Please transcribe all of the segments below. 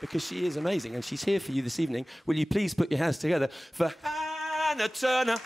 Because she is amazing and she's here for you this evening. Will you please put your hands together for Hannah Turner?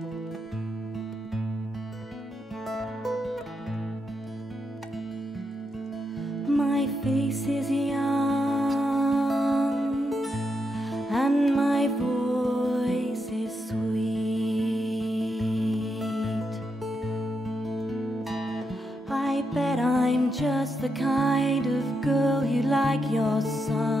the kind of girl you like your son.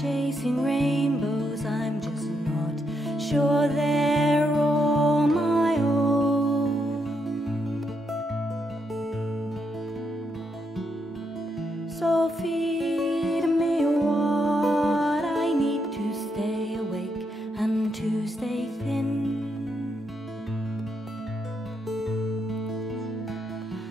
chasing rainbows, I'm just not sure they're all.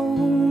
음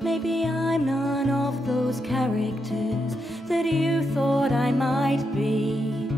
Maybe I'm none of those characters that you thought I might be.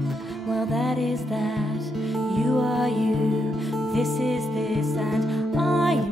Well, that is that. You are you, this is this, and I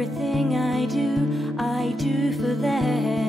everything I do, I do for them.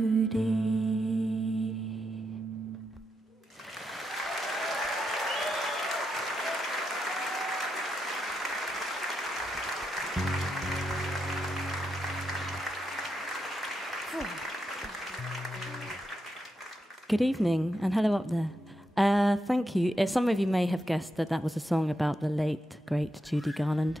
Good evening, and hello up there. Uh, thank you. Uh, some of you may have guessed that that was a song about the late, great Judy Garland.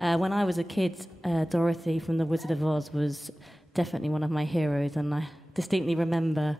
Uh, when I was a kid, uh, Dorothy from The Wizard of Oz was definitely one of my heroes, and I distinctly remember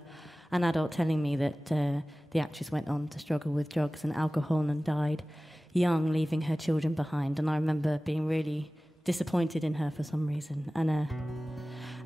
an adult telling me that uh, the actress went on to struggle with drugs and alcohol and died young, leaving her children behind. And I remember being really disappointed in her for some reason. And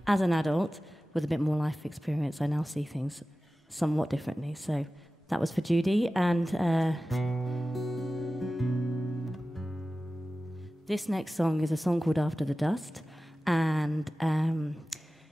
as an adult, with a bit more life experience, I now see things somewhat differently. So that was for Judy. And uh, this next song is a song called After the Dust. And um,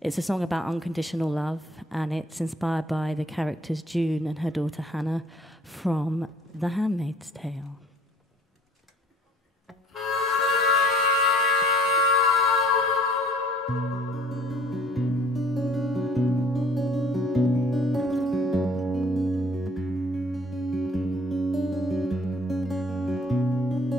it's a song about unconditional love. And it's inspired by the characters June and her daughter Hannah from The Handmaid's Tale.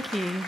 Thank you.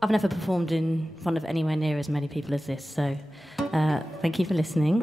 I've never performed in front of anywhere near as many people as this, so uh, thank you for listening.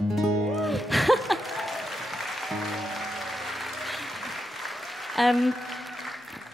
um,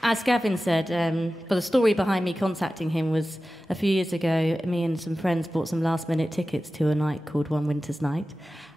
as Gavin said, um, but the story behind me contacting him was a few years ago. Me and some friends bought some last-minute tickets to a night called One Winter's Night,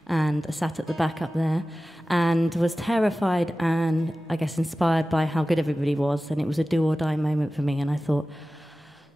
and I sat at the back up there, and was terrified and I guess inspired by how good everybody was, and it was a do or die moment for me. And I thought,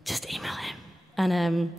just email him, and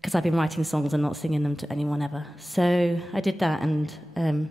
because um, I've been writing songs and not singing them to anyone ever, so I did that, and um,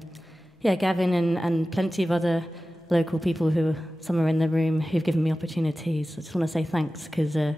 yeah, Gavin and, and plenty of other local people who, are in the room, who've given me opportunities. I just want to say thanks because, uh,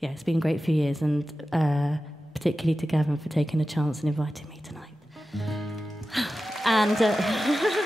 yeah, it's been a great few years, and uh, particularly to Gavin for taking a chance and inviting me tonight. and. Uh,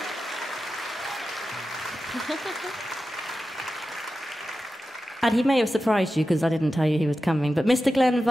and he may have surprised you because I didn't tell you he was coming, but Mr. Glen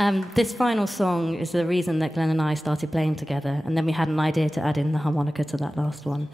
Um, this final song is the reason that Glen and I started playing together, and then we had an idea to add in the harmonica to that last one.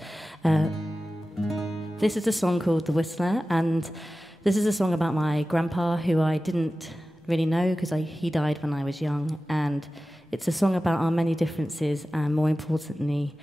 Uh, this is a song called The Whistler, and this is a song about my grandpa, who I didn't really know because he died when I was young, and it's a song about our many differences and, more importantly,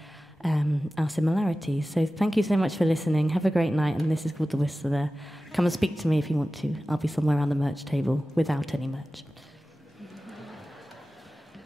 um, our similarities. So thank you so much for listening. Have a great night, and this is called The Whistler. Come and speak to me if you want to. I'll be somewhere around the merch table without any merch.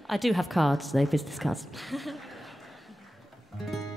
I do have cards, though, business cards.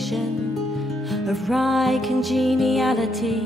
of wry congeniality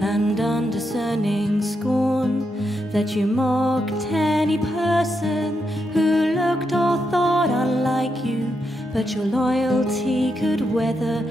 and undiscerning scorn, that you mocked any person who looked or thought unlike you, but your loyalty could weather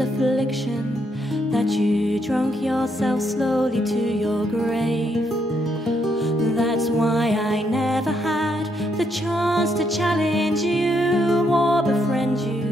affliction, that you drunk yourself slowly to your grave. That's why I never had the chance to challenge you or befriend you.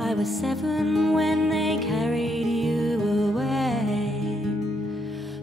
I was seven when they carried you away.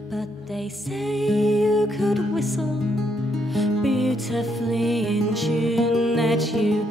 But they say you could whistle beautifully in tune, that you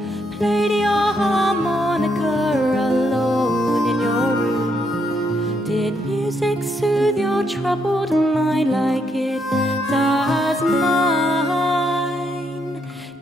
troubled mind like it does mine?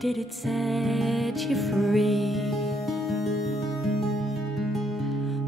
Did it set you free?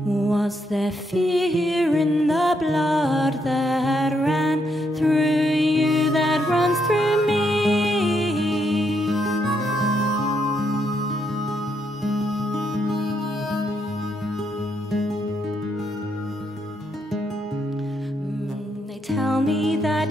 Was there fear in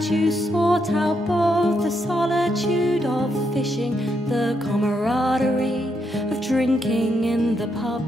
you sought out both the solitude of fishing, the camaraderie of drinking in the pub,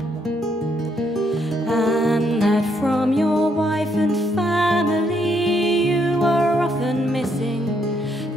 and that from your wife and family you were often missing,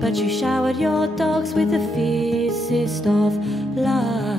but you showered your dogs with the fiercest of love.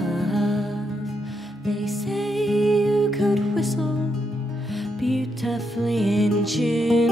They say you could whistle beautifully in tune,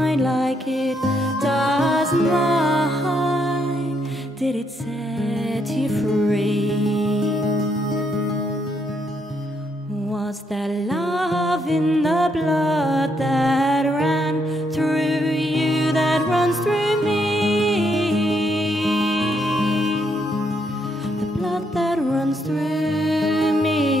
runs through me.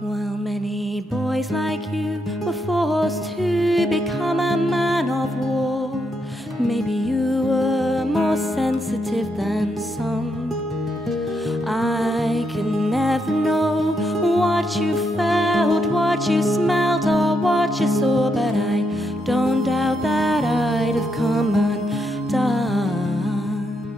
Well, many boys like you were forced to become a man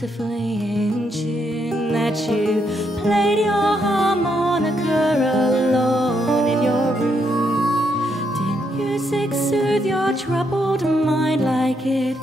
beautifully in tune, that you played your harmonica alone in your room. Did music soothe your troubled mind like it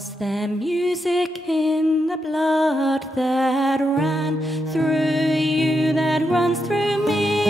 Was there music in the blood that ran through you, that runs through me?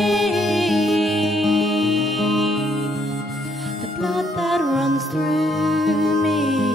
The blood that runs through me.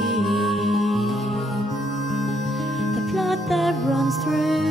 The blood that runs through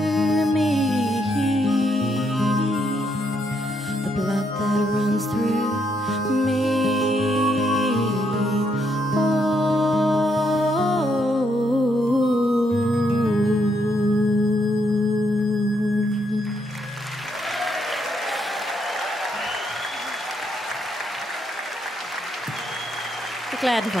The Glenville.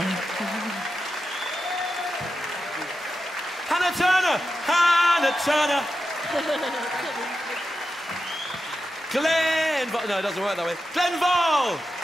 Hannah Turner! Hannah Turner! Glen... No, it doesn't work that way. Glen Vaal!